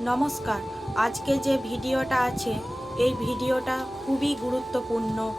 নমস্কার। আজকে যে ভিডিওটা আছে, এই ভিডিওটা খুবই গুরুত্বপূর্ণ।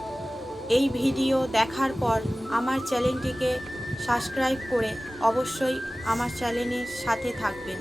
এই ভিডিও দেখার পর আমার চ্যানেলটিকে সাবস্ক্রাইব করে অবশ্যই আমার চ্যানেলের সাথে থাকবেন।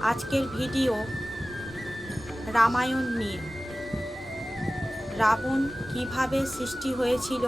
আজকের ভিডিও রামায়ণ নিয়ে। রাবণ কীভাবে সৃষ্টি হয়েছিল?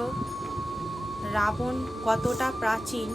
রাবণ কতটা প্রাচীন?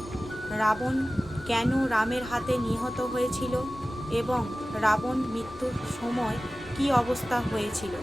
রাবণ কেন রামের হাতে নিহত হয়েছিল? এবং রাবণ মৃত্যুর সময় কি অবস্থা হয়েছিল?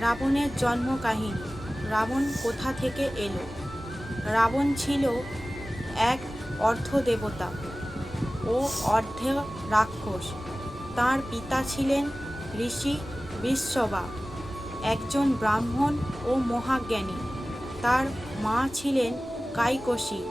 রাবণের জন্ম কাহিনী রাবণ কোথা থেকে এলো? রাবণ ছিল এক অর্ধ দেবতা ও অর্ধে রাক্ষস। তার পিতা ছিলেন ঋষি বিশ্ববা, একজন ব্রাহ্মণ ও মহাজ্ঞানী। তার মা ছিলেন কাইকশী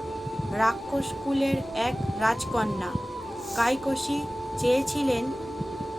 রাক্ষস কুলের এক রাজকন্যা। কাইকশী চেয়েছিলেন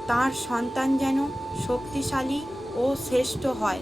তার সন্তান যেন শক্তিশালী ও শ্রেষ্ঠ হয়।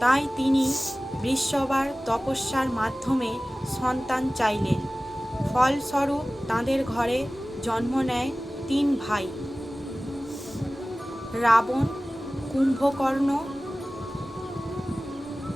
তাই তিনি বৃষবার তপস্যার মাধ্যমে সন্তান চাইলেন। ফলস্বরূপ তাঁদের ঘরে জন্ম নেয় তিন ভাই। রাবণ, কুম্ভকর্ণ,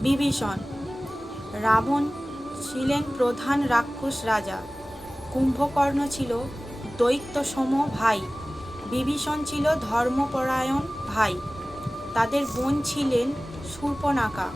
বিভীষণ। রাবণ ছিলেন প্রধান রাক্ষস রাজা। কুম্ভকর্ণ ছিল দৈত্যসম ভাই, বিভীষণ ছিল ধর্মপরায়ণ ভাই। তাদের বোন ছিলেন শূর্পণাকা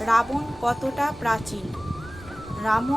রাবণ কতটা প্রাচীন? রাম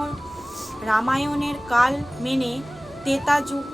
রামায়ণের কাল মেনে তেতা যুগ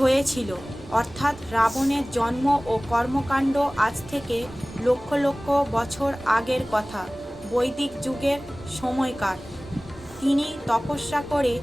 হয়েছিল, অর্থাৎ রাবণের জন্ম ও কর্মকাণ্ড আজ থেকে লক্ষ লক্ষ বছর আগের কথা। বৈদিক যুগের সময়কার। তিনি তপস্যা করে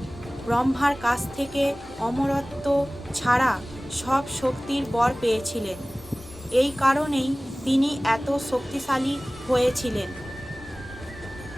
ব্রহ্মার কাছ থেকে অমরত্ব ছাড়া সব শক্তির বর পেয়েছিলেন। এই কারণেই তিনি এত শক্তিশালী হয়েছিলেন।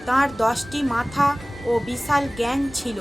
তার দশটি মাথা ও বিশাল জ্ঞান ছিল,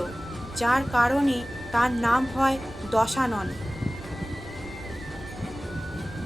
যার কারণে তার নাম হয় দশানন।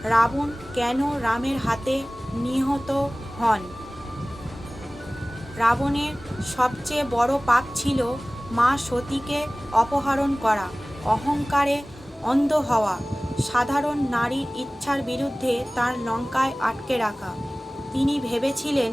রাবণ কেন রামের হাতে নিহত হন? রাবণের সবচেয়ে বড় পাপ ছিল মা সতীকে অপহরণ করা, অহংকারে অন্ধ হওয়া, সাধারণ নারীর ইচ্ছার বিরুদ্ধে তার লঙ্কায় আটকে রাখা। তিনি ভেবেছিলেন,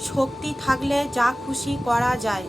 শক্তি থাকলে যা খুশি করা যায়।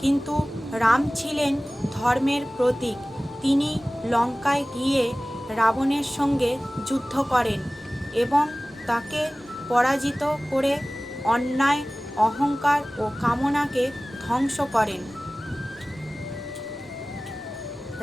কিন্তু রাম ছিলেন ধর্মের প্রতীক। তিনি লঙ্কায় গিয়ে রাবণের সঙ্গে যুদ্ধ করেন এবং তাকে পরাজিত করে অন্যায় অহংকার ও কামনাকে ধ্বংস করেন।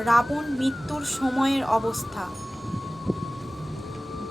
রাবণ মৃত্যুর সময়ের অবস্থা।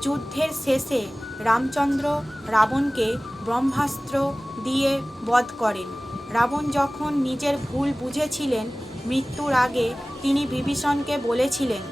যুদ্ধের শেষে রামচন্দ্র রাবণকে ব্রহ্মাস্ত্র দিয়ে বধ করেন। রাবণ যখন নিজের ভুল বুঝেছিলেন, মৃত্যুর আগে তিনি বিভীষণকে বলেছিলেন,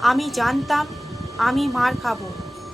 আমি জানতাম, আমি মার খাব,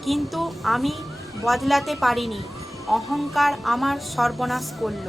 কিন্তু আমি বদলাতে পারিনি। অহংকার আমার সর্বনাশ করল।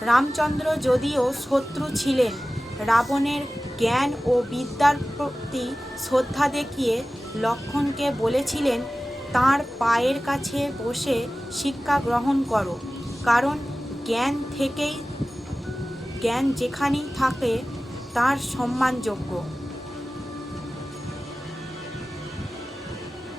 রামচন্দ্র যদিও শত্রু ছিলেন, রাবণের জ্ঞান ও বিদ্যার প্রতি শ্রদ্ধা দেখিয়ে লক্ষণকে বলেছিলেন, তার পায়ের কাছে বসে শিক্ষা গ্রহণ করো। কারণ জ্ঞান থেকেই, জ্ঞান যেখানেই থাকে, তার সম্মানযোগ্য।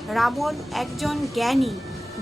রাবণ একজন জ্ঞানী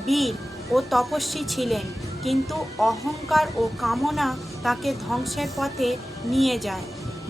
বীর ও তপস্বী ছিলেন, কিন্তু অহংকার ও কামনা তাকে ধ্বংসের পথে নিয়ে যায়।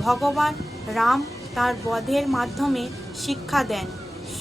ভগবান রাম তার বধের মাধ্যমে শিক্ষা দেন,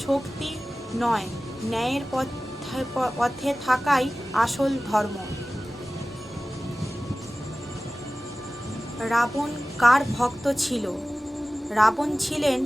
শক্তি নয়, ন্যায়ের পথে পথে থাকাই আসল ধর্ম। রাবণ কার ভক্ত ছিল? রাবণ ছিলেন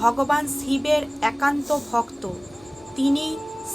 ভগবান শিবের একান্ত ভক্ত। তিনি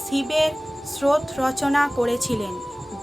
শিবের স্রোত রচনা করেছিলেন,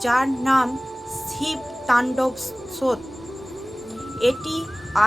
যার নাম শিব তাণ্ডব স্রোত। এটি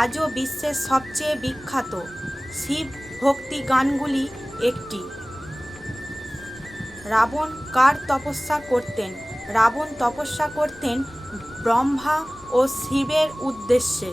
আজও বিশ্বের সবচেয়ে বিখ্যাত শিব ভক্তি গানগুলি একটি। রাবণ কার তপস্যা করতেন? রাবণ তপস্যা করতেন ব্রহ্মা ও শিবের উদ্দেশ্যে।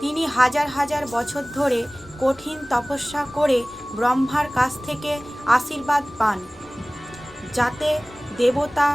তিনি হাজার হাজার বছর ধরে কঠিন তপস্যা করে ব্রহ্মার কাছ থেকে আশীর্বাদ পান। যাতে দেবতা,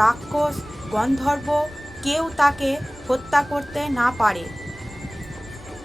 রাক্ষস, গন্ধর্ব কেউ তাকে হত্যা করতে না পারে।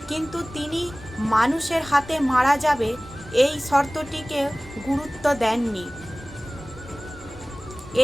কিন্তু তিনি মানুষের হাতে মারা যাবে এই শর্তটিকে গুরুত্ব দেননি।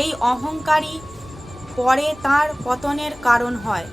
এই অহংকারী পরে তার পতনের কারণ হয়।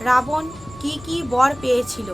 রাবণ কি কি বর পেয়েছিল?